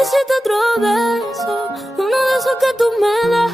necesito otro beso, uno de esos que tú me das.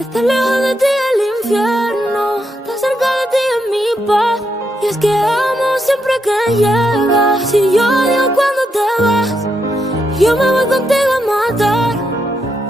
Estar lejos de ti el infierno, estar cerca de ti es mi paz. Y es que amo siempre que llegas. Si yo odio cuando te vas, yo me voy contigo a matar.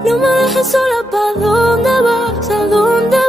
No me dejes sola, ¿pa' dónde vas? ¿A dónde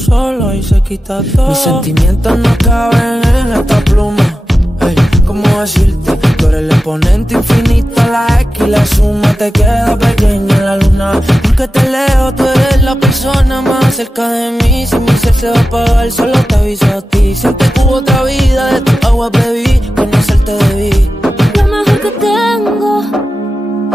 solos y se quita todo. Mis sentimientos no caben en esta pluma. Ey, ¿cómo decirte? Tú eres el exponente infinito, la X y la suma te queda pequeña en la luna. Porque te leo, tú eres la persona más cerca de mí. Si mi ser se va a apagar, solo te aviso a ti. Siempre que hubo otra vida, de tu agua bebí, conocerte debí. Lo mejor que tengo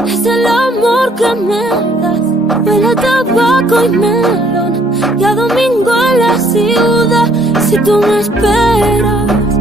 es el amor que me das. Huele a tabaco y melón. Y a domingo en la ciudad. Si tú me esperas,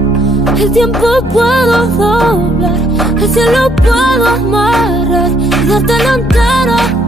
el tiempo puedo doblar. El cielo puedo amarrar y darte la entera.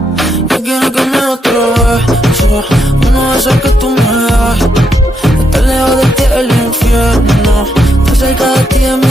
Yo quiero que me otro beso Uno de esos que tú me das Estar lejos de ti el infierno Estar cerca de ti es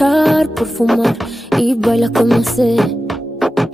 echar por fumar y bailas como sé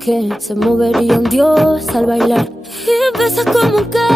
que se movería un dios al bailar. Y besas como que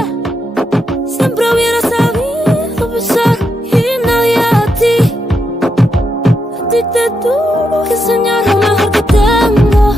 siempre hubiera sabido besar y nadie a ti a ti te tuvo que enseñar lo mejor que tengo.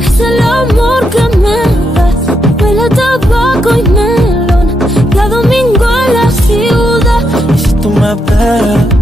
Es el amor que me das huele tabaco y melón y a domingo en la ciudad. Y si tú me esperas,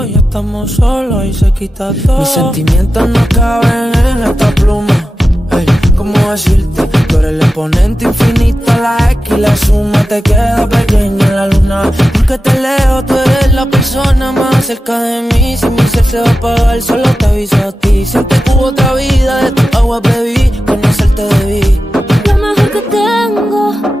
estamos solos y se quita todo. Mis sentimientos no caben en esta pluma. Ey, ¿cómo decirte? Tú eres el exponente infinito, la X y la suma te queda pequeña en la luna. Porque te leo, tú eres la persona más cerca de mí. Si mi ser se va a apagar, solo te aviso a ti. Siempre que hubo otra vida, de tu agua bebí, conocerte debí. Lo mejor que tengo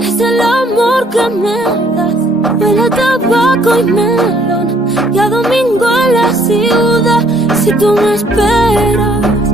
es el amor que me das. Huele a tabaco y melón. Y a domingo en la ciudad. Si tú me esperas,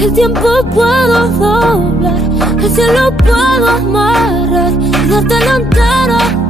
el tiempo puedo doblar. El cielo puedo amarrar y darte la entera.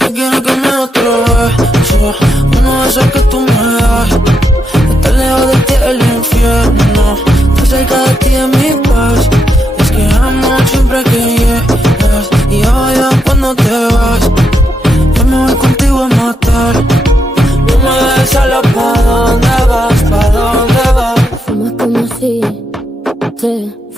Yo quiero que me otro beso Uno de esos que tú me das Estar lejos de ti el infierno Estar cerca de ti es mi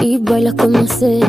y bailas como sé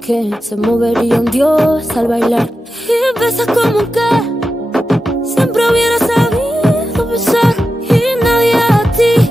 que se movería un dios al bailar. Y besas como que siempre hubiera sabido besar. Y nadie a ti,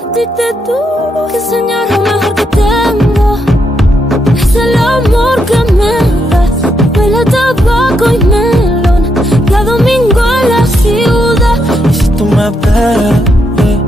a ti te tuvo que enseñar lo mejor que tengo. Es el amor que me das. Huele tabaco y melón. Cada domingo en la ciudad. Y si tú me esperas, eh,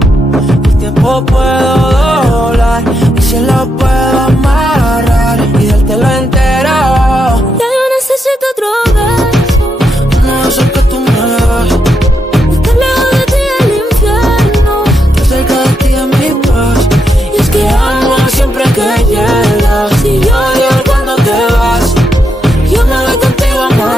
el tiempo puedo. Lo puedo amarrar y dártelo entero. Ya yo necesito otro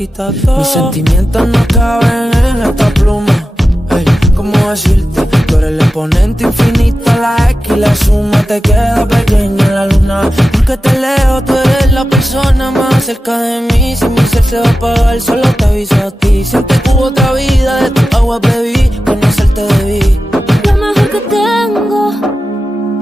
quita todo. Mis sentimientos no caben en esta pluma. Ey, ¿cómo decirte? Tú eres el exponente infinito, la X y la suma te queda pequeña en la luna. Porque te leo, tú eres la persona más cerca de mí. Si mi ser se va a apagar, solo te aviso a ti. Siempre que hubo otra vida, de tu agua bebí, conocerte debí. Lo mejor que tengo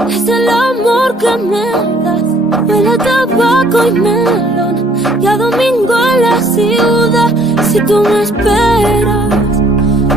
es el amor que me das. Huele a tabaco y melón. Y a domingo en la ciudad. Si tú me esperas,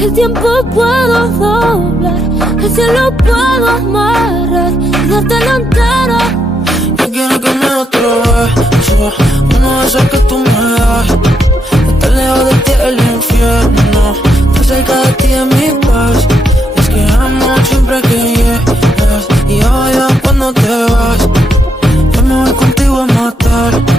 el tiempo puedo doblar. El cielo puedo amarrar y dártelo entero. Yo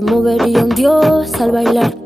movería un dios al bailar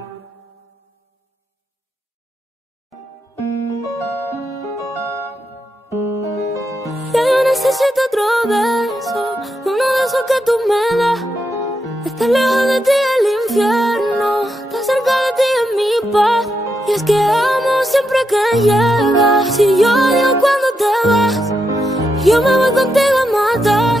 Ti es mi paz Y es que amo siempre que llegas. Y yo odio cuando te vas Yo me voy contigo a matar.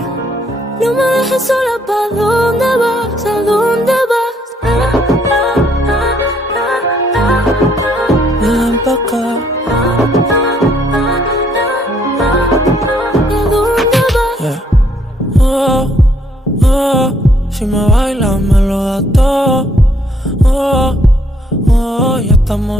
No me dejes sola, ¿pa' dónde vas? ¿A dónde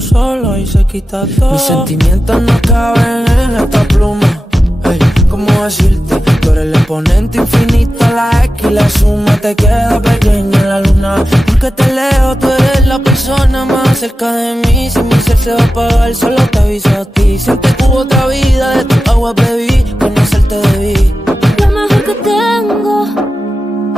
y se quita todo. Mis sentimientos no caben en esta pluma. Ey, ¿cómo decirte? Tú eres el exponente infinito, la X y la suma te queda pequeña en la luna. Porque te leo, tú eres la persona más cerca de mí. Si mi ser se va a apagar, solo te aviso a ti. Siente que hubo otra vida, de tu agua bebí, conocerte debí. Lo mejor que tengo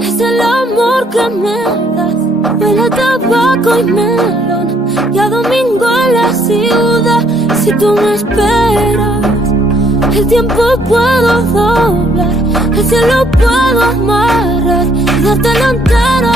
es el amor que me das. Huele a tabaco y melón. Y a domingo en la ciudad. Si tú me esperas, el tiempo puedo doblar. El cielo puedo amarrar y dártelo entero.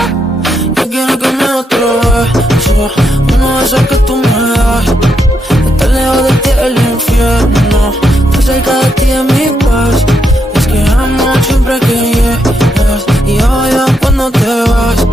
Yo quiero que me otro beso, uno de esos que tú me das. Estar lejos de ti el infierno, estar cerca de ti es mi paz. Es que amo siempre que llegas y odio cuando te vas.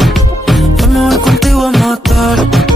Yo me voy contigo a matar.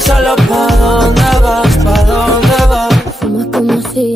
Solo pa' dónde vas, pa' dónde vas. Fumas como si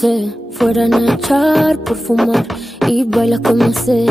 te fueran a echar por fumar. Y bailas como sé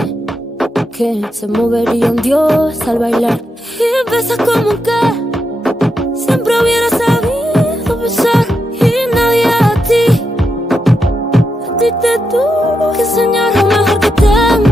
que se movería un dios al bailar. Y besas como que siempre hubiera sabido besar. Y nadie a ti, a ti te tuvo que enseñar lo mejor que tengo.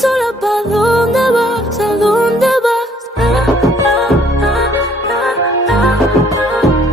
Sola, ¿pa' dónde vas? ¿A dónde vas?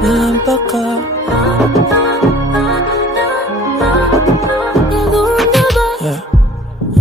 Ven pa' acá. ¿A dónde vas? Yeah.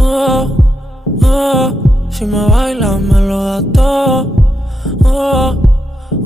Oh, oh, si me bailas me lo da todo. Oh,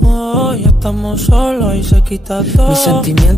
oh, ya estamos solos y se quita todo. Mis sentimientos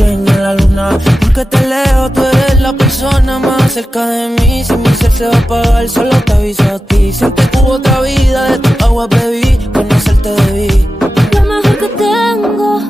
en la luna. Porque te leo, tú eres la persona más cerca de mí. Si mi ser se va a apagar, solo te aviso a ti. Siente que hubo otra vida, de tu agua bebí, conocerte debí. Lo mejor que tengo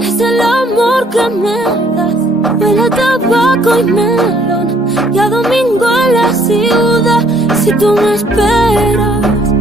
es el amor que me das. Huele tabaco y melón. Y a domingo en la ciudad. Si tú me esperas,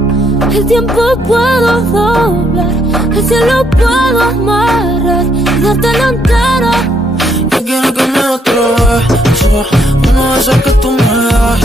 el tiempo puedo doblar. El cielo puedo amarrar y dártelo entero. Yo quiero que me otro beso, uno de esos que tú me das.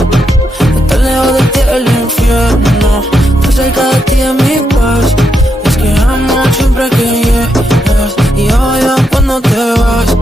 Estar lejos de ti el infierno, estar cerca de ti es mi paz. Es que amo siempre que llegas y odio cuando te vas.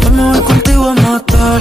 Yo me voy contigo a matar.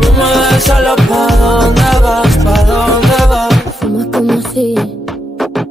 No me dejes solo pa' dónde vas,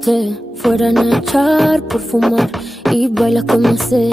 te fueran a echar por fumar y bailas como sé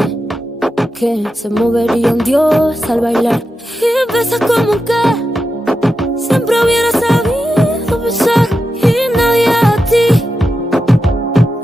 que se movería un dios al bailar. Y besas como que siempre hubiera sabido besar. Y nadie a ti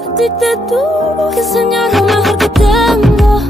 a ti te tuvo que enseñar lo mejor que tengo.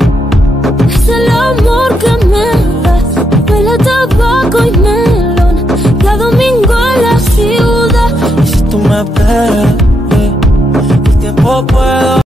Es el amor que me das. Huele tabaco y melón. Y a domingo en la ciudad. Y si tú me esperas, eh, el tiempo puedo.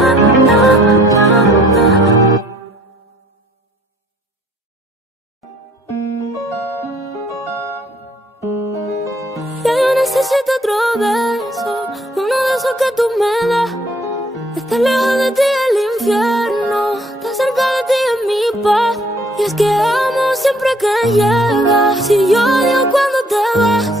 Si yo odio cuando te vas,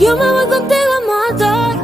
yo me voy contigo a matar.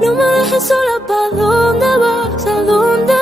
No me dejes sola, ¿pa' dónde vas? ¿A dónde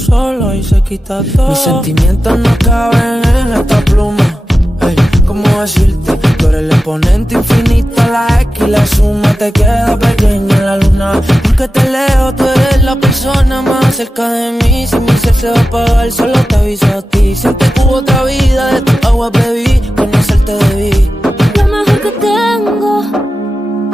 solos y se quita todo. Mis sentimientos no caben en esta pluma. Ey, ¿cómo decirte? Tú eres el exponente infinito, la X y la suma te queda pequeña en la luna. Porque te leo, tú eres la persona más cerca de mí. Si mi ser se va a apagar, solo te aviso a ti. Siente que hubo otra vida, de tu agua bebí, conocerte debí. Lo mejor que tengo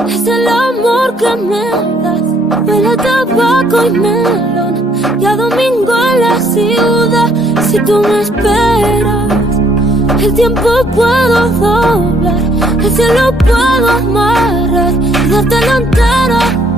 es el amor que me das. Huele tabaco y melón. Y a domingo en la ciudad. Si tú me esperas, el tiempo puedo doblar. El cielo puedo amarrar y darte la entera.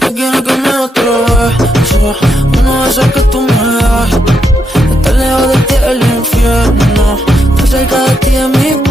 Yo quiero que me otro beso Uno de esos que tú me das Estar lejos de ti el infierno Estar cerca de ti es mi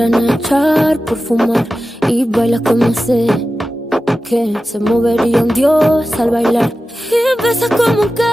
fueran a echar por fumar y bailas como si que se movería un dios al bailar. Y besas como que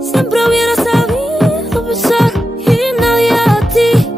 siempre hubiera sabido besar. Y nadie a ti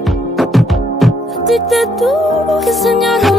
a ti te tuvo que enseñar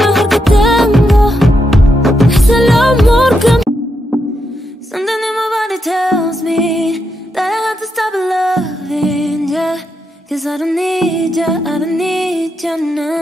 need ya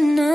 no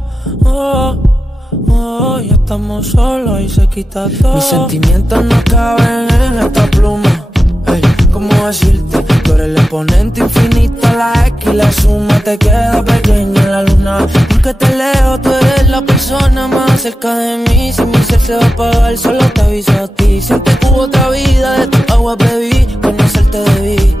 Mis sentimientos no caben en esta pluma. Ey, ¿cómo decirte? Tú eres el exponente infinito, la X la suma te queda pequeña en la luna. Porque te leo, tú eres la persona más cerca de mí. Si mi ser se va a apagar, solo te aviso a ti. Siente que hubo otra vida, de tu agua bebí, conocerte debí.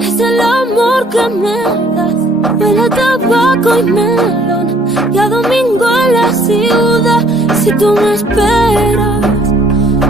Es el amor que me das. Huele tabaco y melón. Y a domingo en la ciudad. Si tú me esperas,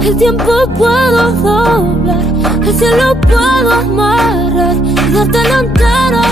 el tiempo puedo doblar, el cielo puedo amarrar. Y dártelo entero.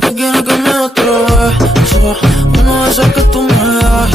Yo quiero que me otro beso Uno de esos que tú me das.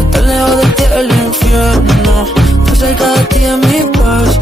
Estar lejos de ti el infierno. Estar cerca de ti es mi paz.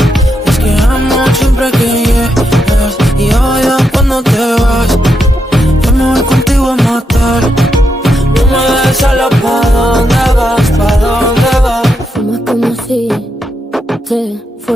Es que amo siempre que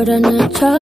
fueran a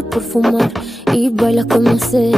por fumar. Y bailas como sé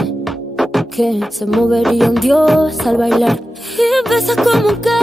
que se movería un dios al bailar. Y besas como que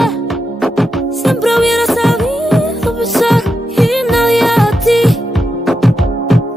siempre hubiera sabido besar. Y nadie a ti.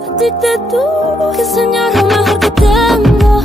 A ti te tuvo que enseñar lo mejor que tengo.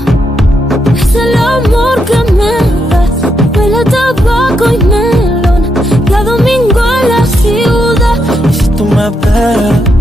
Es el amor que me das. Huele tabaco y melón. Cada domingo en la ciudad. Y si tú me ves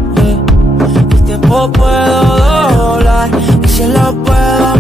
tiempo puedo doblar. Y si lo puedo